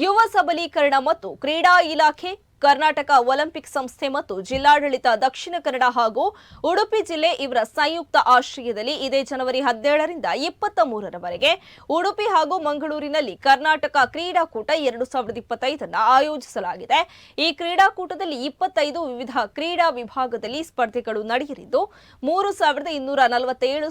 ಯುವ ಸಬಲೀಕರಣ ಮತ್ತು ಕ್ರೀಡಾ ಇಲಾಖೆ, ಕರ್ನಾಟಕ ಒಲಿಂಪಿಕ್ ಸಂಸ್ಥೆ ಮತ್ತು ಜಿಲ್ಲಾಡಳಿತ ದಕ್ಷಿಣ ಕನ್ನಡ ಹಾಗೂ ಉಡುಪಿ ಜಿಲ್ಲೆ ಇವರ ಸಂಯುಕ್ತ ಆಶ್ರಯದಲ್ಲಿ ಇದೇ ಜನವರಿ ಹದಿನೇಳರಿಂದ ಇಪ್ಪತ್ತ ಮೂರರವರೆಗೆ ಉಡುಪಿ ಹಾಗೂ ಮಂಗಳೂರಿನಲ್ಲಿ ಕರ್ನಾಟಕ ಕ್ರೀಡಾಕೂಟ ಎರಡು ಸಾವಿರದ ಇಪ್ಪತ್ತೈದನ್ನು ಆಯೋಜಿಸಲಾಗಿದೆ. ಈ ಕ್ರೀಡಾಕೂಟದಲ್ಲಿ ಇಪ್ಪತ್ತೈದು ವಿವಿಧ ಕ್ರೀಡಾ ವಿಭಾಗದಲ್ಲಿ ಸ್ಪರ್ಧೆಗಳು ನಡೆಯಲಿದ್ದು, ಮೂರು ಸಾವಿರದ ಇನ್ನೂರ ನಲವತ್ತೇಳು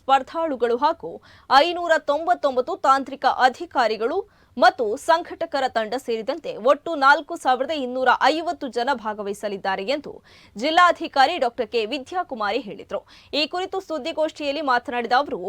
ಸ್ಪರ್ಧಾಳುಗಳು ಹಾಗೂ ಐನೂರ ತೊಂಬತ್ತೊಂಬತ್ತು ತಾಂತ್ರಿಕ ಅಧಿಕಾರಿಗಳು ಮತ್ತು ಸಂಘಟಕರ ತಂಡ ಸೇರಿದಂತೆ ಒಟ್ಟು ನಾಲ್ಕು ಸಾವಿರದ ಇನ್ನೂರ ಐವತ್ತು ಜನ ಭಾಗವಹಿಸಲಿದ್ದಾರೆ ಎಂದು ಜಿಲ್ಲಾಧಿಕಾರಿ ಡಾಕ್ಟರ್ ಕೆ ವಿದ್ಯಾಕುಮಾರಿ ಹೇಳಿದರು. ಈ ಕುರಿತು ಸುದ್ದಿಗೋಷ್ಠಿಯಲ್ಲಿ ಮಾತನಾಡಿದ ಅವರು,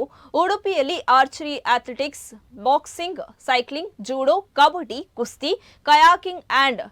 ಉಡುಪಿಯಲ್ಲಿ archery athletics, boxing, cycling, judo, kabaddi, ಕುಸ್ತಿ, kayaking and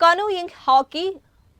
canoeing hockey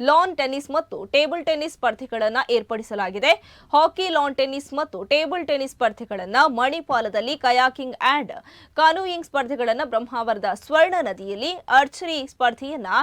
lawn tennis ಮತ್ತು ಟೇಬಲ್ ಟೆನ್ನಿಸ್ ಸ್ಪರ್ಧೆಗಳನ್ನು ಏರ್ಪಡಿಸಲಾಗಿದೆ. ಹಾಕಿ ಲಾನ್ ಟೆನ್ನಿಸ್ ಮತ್ತು ಟೇಬಲ್ ಟೆನ್ನಿಸ್ ಸ್ಪರ್ಧೆಗಳನ್ನು ಮಣಿಪಾಲದಲ್ಲಿ ಕಯಾಕಿಂಗ್ ಆ್ಯಂಡ್ ಕಾನೂಯಿಂಗ್ ಸ್ಪರ್ಧೆಗಳನ್ನು ಬ್ರಹ್ಮಾವರದ ಸ್ವರ್ಣ ನದಿಯಲ್ಲಿ ಆರ್ಚರಿ ಸ್ಪರ್ಧೆಯನ್ನು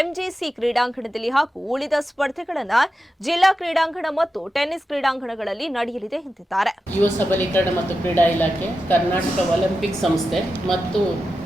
ಎಂಜಿಸಿ ಕ್ರೀಡಾಂಗಣದಲ್ಲಿ ಹಾಗೂ ಉಳಿದ ಸ್ಪರ್ಧೆಗಳನ್ನು ಜಿಲ್ಲಾ ಕ್ರೀಡಾಂಗಣ ಮತ್ತು ಟೆನ್ನಿಸ್ ಕ್ರೀಡಾಂಗಣಗಳಲ್ಲಿ ನಡೆಯಲಿದೆ ಎಂದಿದ್ದಾರೆ. ಯುವ ಸಬಲೀಕರಣ ಮತ್ತು ಕ್ರೀಡಾ ಇಲಾಖೆ, ಕರ್ನಾಟಕ ಒಲಿಂಪಿಕ್ ಸಂಸ್ಥೆ ಮತ್ತು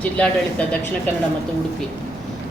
ಜಿಲ್ಲಾಡಳಿತ, ದಕ್ಷಿಣ ಕನ್ನಡ ಮತ್ತು ಉಡುಪಿ.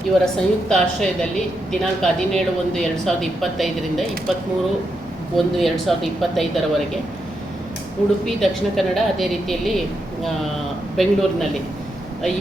ಇವರ ಸಂಯುಕ್ತ ಆಶ್ರಯದಲ್ಲಿ ದಿನಾಂಕ ಹದಿನೇಳು ಒಂದು ಎರಡು ಸಾವಿರದ ಇಪ್ಪತ್ತೈದರಿಂದ ಇಪ್ಪತ್ತ್ಮೂರು ಒಂದು ಎರಡು ಸಾವಿರದ ಇಪ್ಪತ್ತೈದರವರೆಗೆ ಉಡುಪಿ, ದಕ್ಷಿಣ ಕನ್ನಡ ಅದೇ ರೀತಿಯಲ್ಲಿ ಬೆಂಗಳೂರಿನಲ್ಲಿ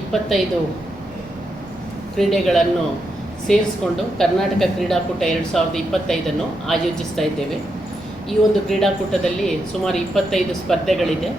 ಇಪ್ಪತ್ತೈದು ಕ್ರೀಡೆಗಳನ್ನು ಸೇರಿಸ್ಕೊಂಡು ಕರ್ನಾಟಕ ಕ್ರೀಡಾಕೂಟ ಎರಡು ಸಾವಿರದ ಇಪ್ಪತ್ತೈದನ್ನು ಆಯೋಜಿಸ್ತಾ ಇದ್ದೇವೆ. ಈ ಒಂದು ಕ್ರೀಡಾಕೂಟದಲ್ಲಿ ಸುಮಾರು ಇಪ್ಪತ್ತೈದು ಸ್ಪರ್ಧೆಗಳಿದೆ.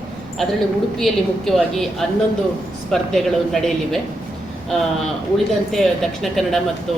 ಅದರಲ್ಲಿ ಉಡುಪಿಯಲ್ಲಿ ಮುಖ್ಯವಾಗಿ ಹನ್ನೊಂದು ಸ್ಪರ್ಧೆಗಳು ನಡೆಯಲಿವೆ. ಉಳಿದಂತೆ ದಕ್ಷಿಣ ಕನ್ನಡ ಮತ್ತು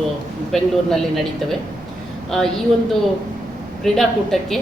ಬೆಂಗಳೂರಿನಲ್ಲಿ ನಡೀತವೆ. ಈ ಒಂದು ಕ್ರೀಡಾಕೂಟಕ್ಕೆ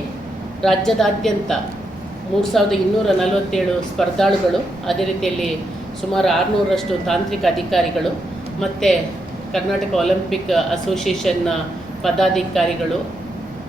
ರಾಜ್ಯದಾದ್ಯಂತ ಮೂರು ಸಾವಿರದ ಇನ್ನೂರ ನಲವತ್ತೇಳು ಸ್ಪರ್ಧಾಳುಗಳು, ಅದೇ ರೀತಿಯಲ್ಲಿ ಸುಮಾರು ಆರುನೂರರಷ್ಟು ತಾಂತ್ರಿಕ ಅಧಿಕಾರಿಗಳು ಮತ್ತು ಕರ್ನಾಟಕ ಒಲಿಂಪಿಕ್ ಅಸೋಸಿಯೇಷನ್ನ ಪದಾಧಿಕಾರಿಗಳು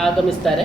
ಆಗಮಿಸ್ತಾರೆ.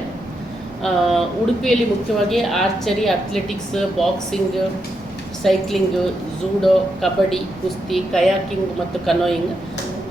ಉಡುಪಿಯಲ್ಲಿ ಮುಖ್ಯವಾಗಿ archery, athletics, boxing cycling, judo, kabaddi, ಕುಸ್ತಿ, ಕಯಾಕಿಂಗ್ ಮತ್ತು ಕನೋಯಿಂಗ್,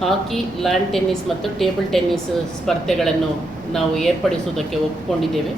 ಹಾಕಿ ಲಾನ್ ಟೆನ್ನಿಸ್ ಮತ್ತು ಟೇಬಲ್ ಟೆನ್ನಿಸ್ ಸ್ಪರ್ಧೆಗಳನ್ನು ನಾವು ಏರ್ಪಡಿಸುವುದಕ್ಕೆ ಒಪ್ಪಿಕೊಂಡಿದ್ದೇವೆ.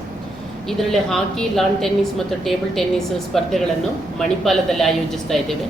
ಇದರಲ್ಲಿ ಹಾಕಿ ಲಾನ್ ಟೆನ್ನಿಸ್ ಮತ್ತು ಟೇಬಲ್ ಟೆನ್ನಿಸ್ ಸ್ಪರ್ಧೆಗಳನ್ನು ಮಣಿಪಾಲದಲ್ಲಿ ಆಯೋಜಿಸ್ತಾ ಇದ್ದೇವೆ.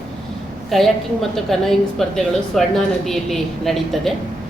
ಕಯಾಕಿಂಗ್ ಮತ್ತು ಕನೋಯಿಂಗ್ ಸ್ಪರ್ಧೆಗಳು ಸ್ವರ್ಣ ನದಿಯಲ್ಲಿ ನಡೀತದೆ